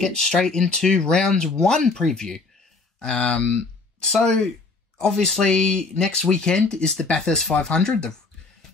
get straight into round one preview. Um, so obviously next weekend is the Bathurst 500, the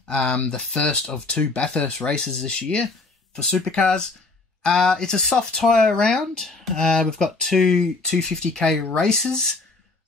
um, the first of two Bathurst races this year for supercars. Uh, it's a soft tyre round. Uh, we've got two 250k races.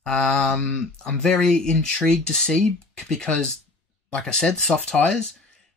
Um, I'm very intrigued to see because, like I said, soft tyres.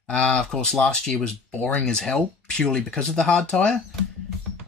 Uh, of course, last year was boring as hell purely because of the hard tyre.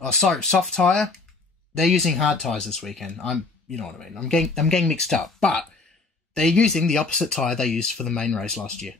Oh, sorry, soft tyre. They're using hard tyres this weekend. I'm, you know what I mean. I'm getting, I'm getting mixed up, but they're using the opposite tyre they used for the main race last year.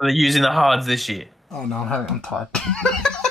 They're using the hards this year. Oh no, I'm, I'm tired.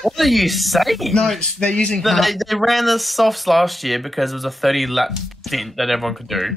What are you saying? no, they're using. No, they, they ran the softs last year because it was a 30 lap stint that everyone could do.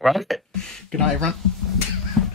Right? Good night, everyone.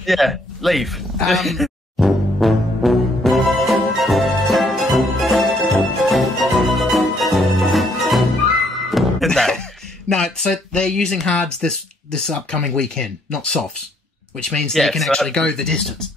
Yeah, leave. Um, no, so they're using hards this this upcoming weekend, not softs, which means they can so- actually go the distance.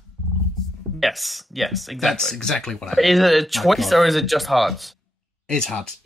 Yes, yes, That's exactly. exactly what I. Is it a choice or is it just hards? It's hards.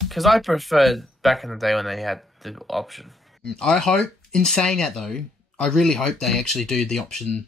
Because I preferred back in the day when they had the option. I hope. In saying that though, I really hope they actually do the option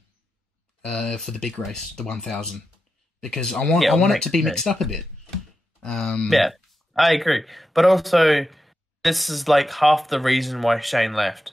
uh, for the big race, the one thousand, because I want Yeah, I want it to be mixed up a bit. Um, Yeah, I agree. But also, this is like half the reason why Shane left.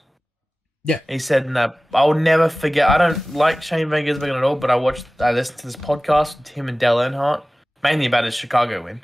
Yeah. He said that I'll never forget. I don't like Shane Van Gisbergen at all, but I watched, I listened to this podcast with him and Dale Earnhardt, mainly about his Chicago win.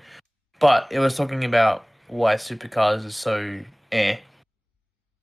But it was talking about why supercars is so eh.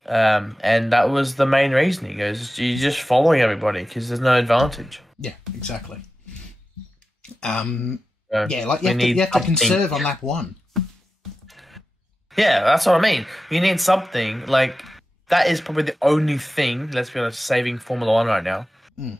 Um, and that was the main reason. He goes, you're just following everybody because there's no advantage. Yeah, exactly. Um, So yeah, like you have, to, you have to conserve on lap one. Yeah, that's what I mean. You need something like that is probably the only thing. Let's be honest, saving Formula One right now. Mm.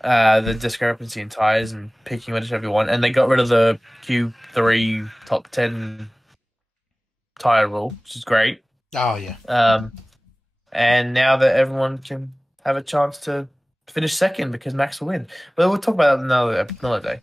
Uh, the discrepancy in tires and picking whichever you want, and they got rid of the Q three top ten tire rule, which is great. Oh yeah, Um, and now that everyone can have a chance to finish second because Max will win. But we'll talk about that another another day.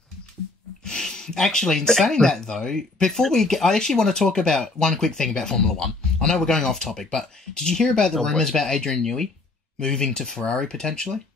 Actually, in saying that though, before we get, I actually want to talk about one quick thing about Formula One. I know we're going off topic, but did you hear about the Oh, rumors about Adrian Newey moving to Ferrari potentially?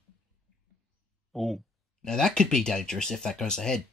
Oh, Now that could be dangerous if that goes ahead.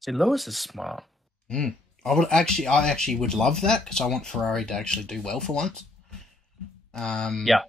see, Lewis is smart. I would actually, I actually would love that because I want Ferrari to actually do well for once. Um, Yeah.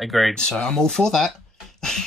Agreed. So I'm all for that.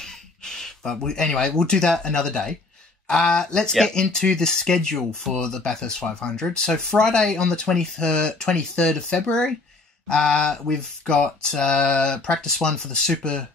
but we, anyway, we'll do that another day. Uh, let's Yeah. get into the schedule for the Bathurst 500. So Friday on the 23rd, 23rd of February, uh, we've got uh, practice one for the Super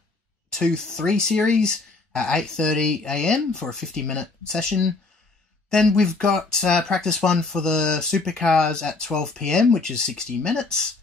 2-3 series at 8.30 a.m. for a 50-minute session. Then we've got uh, practice one for the supercars at 12 p.m., which is 60 minutes.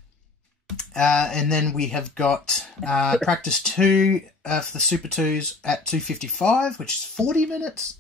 Uh, and then we have got uh, practice two uh, for the Super Twos at two fifty five, which is forty minutes.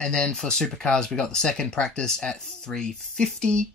And then for supercars, we got the second practice at three fifty.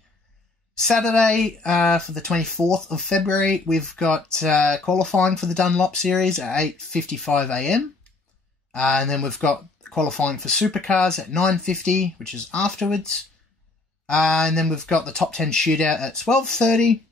Saturday uh, for the twenty fourth of February, we've got uh, qualifying for the Dunlop Series at eight fifty five a.m. Uh, and then we've got qualifying for supercars at nine fifty, which is afterwards. Uh, and then we've got the top ten shootout at twelve thirty.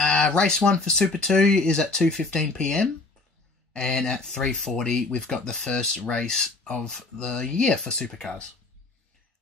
Uh, race one for Super 2 is at 2.15 p.m. And at 3.40, we've got the first race of the year for Supercars.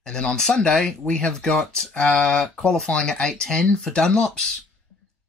And then on Sunday, we have got uh, qualifying at 8.10 for Dunlops.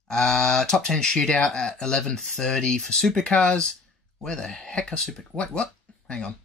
Uh, top 10 shootout at 11.30 for Supercars. Where the heck are Super... Wait, what? Hang on.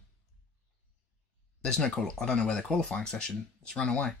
There's no call... I don't know where the qualifying session... It's run away.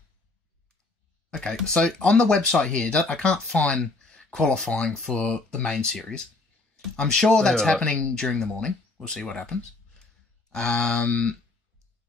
Okay, so on the website here, I can't find qualifying for the main series. I'm sure that's Yeah. happening during the morning. We'll see what happens. Um.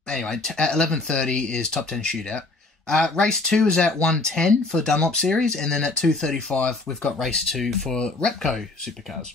Anyway, t- at 11:30 is top 10 shootout. Uh, race two is at 110 for Dunlop series, and then at 2:35 we've got race two for Repco supercars.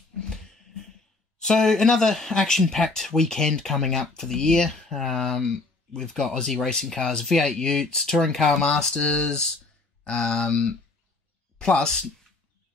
So another action-packed weekend coming up for the year. Um, we've got Aussie racing cars, V8 Utes, touring car masters, um, plus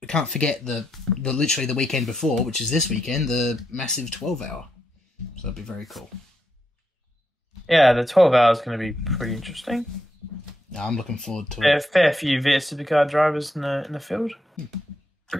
we can't forget the the literally the weekend before, which is this weekend, the massive 12 hour. So that'd be very cool. Yeah, the 12 hours is going to be pretty interesting. Yeah, I'm looking forward to Fair, it. fair few V8 Supercar drivers in the in the field.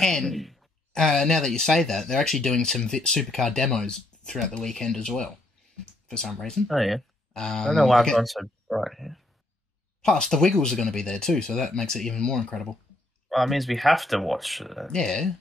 And uh, now that you say that, they're actually doing some supercar demos throughout the weekend as well. For some reason, Oh yeah, um, I don't know why I've gone so right here. Plus, the Wiggles are going to be there too, so that makes it even more incredible. Well, that means we have to watch. Uh, Yeah.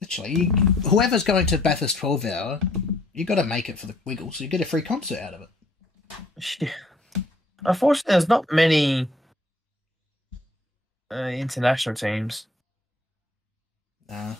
Literally, whoever's going to Bathurst 12 hour, you got to make it for the Wiggles. You get a free concert out of it. Yeah. Unfortunately, there's not many uh, international teams. Uh,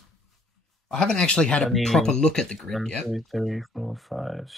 I haven't actually had a proper look at the grid One, yet. two, three, four, five,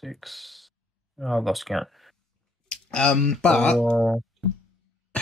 six. Oh, I lost count. Um, but Four.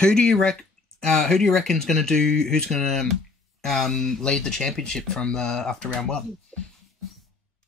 who do you rec? Uh, who do you reckon's going to do? Who's going to um, lead the championship from uh, after round one?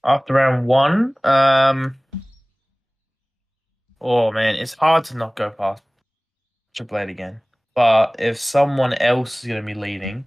after round one, um, oh man, it's hard to not go past Triple Eight again. But if someone else is going to be leading,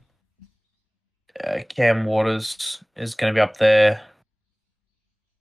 uh, Cam Waters is going to be up there.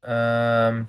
Um,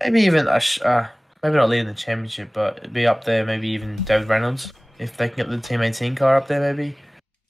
maybe even a uh, maybe not leading the championship, but it'd be up there. Maybe even David Reynolds if they can get the Team 18 car up there. Maybe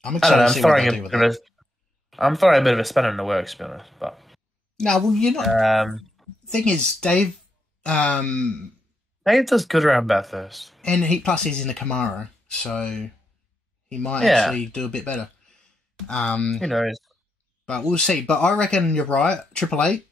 I'm I excited don't know. to I'm what throwing a bit of a, I'm throwing a bit of a spanner in the works, to be honest. But No, well, you know, um, thing is, Dave, um, Dave does good around Bathurst. and he plus he's in a Camaro, so he might Yeah. actually do a bit better. Um, Who knows? but we'll see. But I reckon you're right. Triple Eight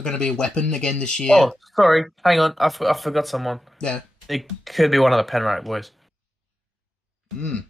are going to be a weapon again this year. Oh, sorry. Hang on. I, f- I forgot someone. Yeah. It could be one of the Penrite boys. Mm,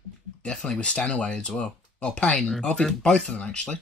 definitely with Stanaway as well. Or Payne, Mhm. obvi- both of them actually.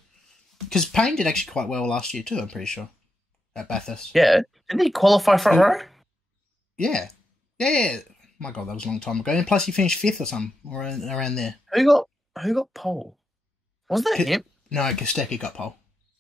Because Payne did actually quite well last year too. I'm pretty sure at Bathurst. Yeah. Didn't he qualify front Who- row? Yeah, yeah, yeah. My God, that was a long time ago. And plus, he finished fifth or something, or around, there. Who got who got pole? Wasn't that Ki- him? No, Kostecki got pole.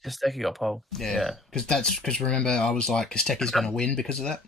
Kostecki got pole. Yeah, Yeah. because that's because remember I was like Kostecki's going to win because of that.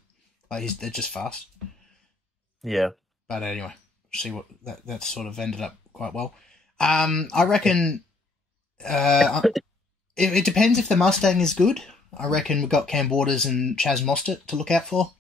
Like he's they're just fast. Yeah. But anyway, see what that that sort of ended up quite well. Um, I reckon. Uh, it, it depends if the Mustang is good. I reckon we've got Cam Waters and Chaz Mostert to look out for,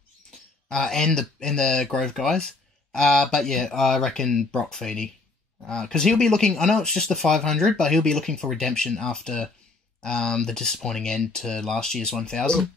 uh, and the and the Grove guys. Uh, but yeah, I reckon Broc Feeney, because he'll be looking. I know it's just the 500, but he'll be looking for redemption after um, the disappointing end to last year's 1000.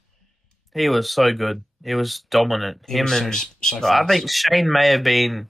He was so good. He was dominant. He him was and so, so I think Shane may have been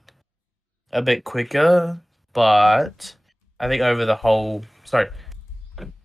a bit quicker, but I think over the whole sorry,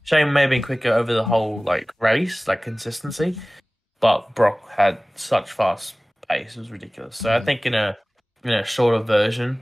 Shane may have been quicker over the whole like race, like consistency. But Broc had such fast pace; it was ridiculous. So I Mhm. think in a in a shorter version,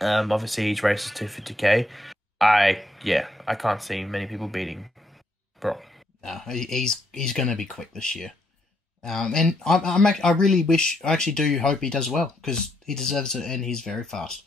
um, obviously each race is two fifty k. I yeah, I can't see many people beating Broc. No, he's he's going to be quick this year. Um, and I'm, I'm act- I really wish, I actually do hope he does well because he deserves it and he's very fast.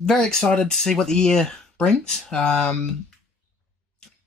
Very excited to see what the year brings. Um,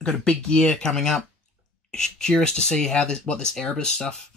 got a big year coming up. Curious to see how this, what this Erebus stuff,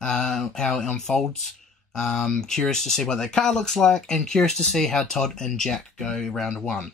uh, how it unfolds. Um, curious to see what their car looks like, and curious to see how Todd and Jack go round one.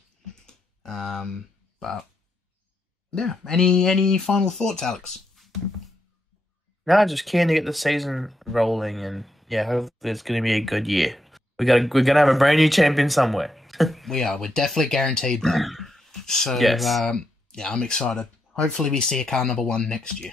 Um, but yeah, any any final thoughts, Alex? No, just keen to get the season rolling, and yeah, hopefully it's going to be a good year. We got we're going to have a brand new champion somewhere. We are. We're definitely guaranteed that. So Yes. um, yeah, I'm excited. Hopefully, we see a car number one next year.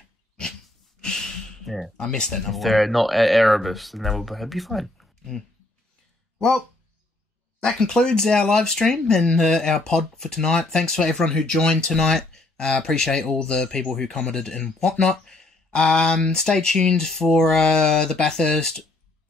Yeah. I missed that number If they're not at Erebus, then they will be- be fine. Well, that concludes our live stream and uh, our pod for tonight. Thanks for everyone who joined tonight. Uh, appreciate all the people who commented and whatnot. Um, stay tuned for uh, the Bathurst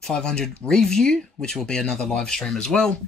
500 review, which will be another live stream as well,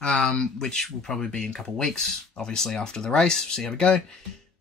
um, which will probably be in a couple of weeks, obviously after the race. See how we go.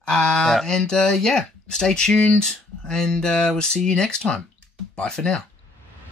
Uh, And uh, yeah, stay tuned, and uh, we'll see you next time. Bye for now.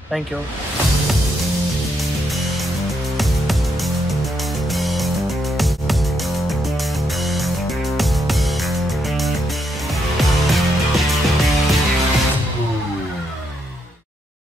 Thank you.